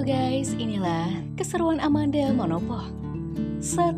Guys, inilah keseruan Amanda Monopo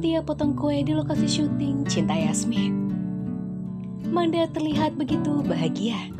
dia potong kue di lokasi syuting Cinta Yasmin. Manda terlihat begitu bahagia,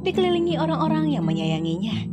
dikelilingi orang-orang yang menyayanginya.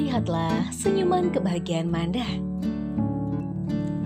Lihatlah senyuman kebahagiaan Manda.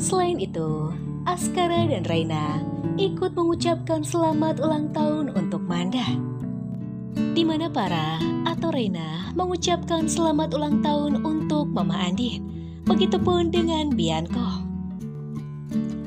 Selain itu, Askara dan Raina ikut mengucapkan selamat ulang tahun untuk Manda. Di mana para atau Reina mengucapkan selamat ulang tahun untuk Mama Andin. Begitupun dengan Bianco.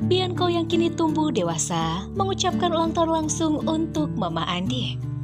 Bianco yang kini tumbuh dewasa mengucapkan ulang tahun langsung untuk Mama Andi.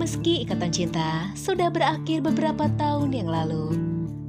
Meski ikatan cinta sudah berakhir beberapa tahun yang lalu,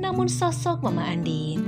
namun sosok Mama Andin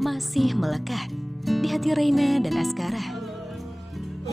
masih melekat di hati Reina dan Askara,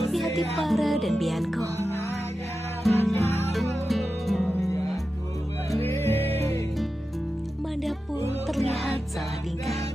di hati Para dan Bianco. Manda pun terlihat salah tingkah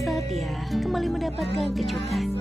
saat dia kembali mendapatkan kejutan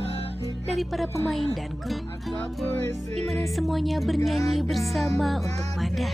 dari para pemain dan kru, di mana semuanya bernyanyi bersama untuk Manda.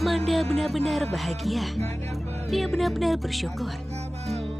Manda benar-benar bahagia. Dia benar-benar bersyukur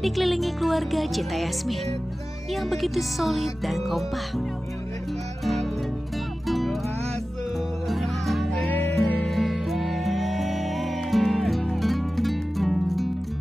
dikelilingi keluarga cinta Yasmin yang begitu solid dan kompak.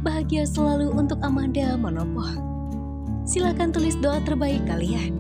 Bahagia selalu untuk Amanda Manopo. Silakan tulis doa terbaik kalian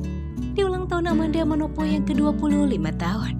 di ulang tahun Amanda Manopo yang ke-25 tahun.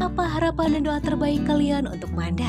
Apa harapan dan doa terbaik kalian untuk Manda?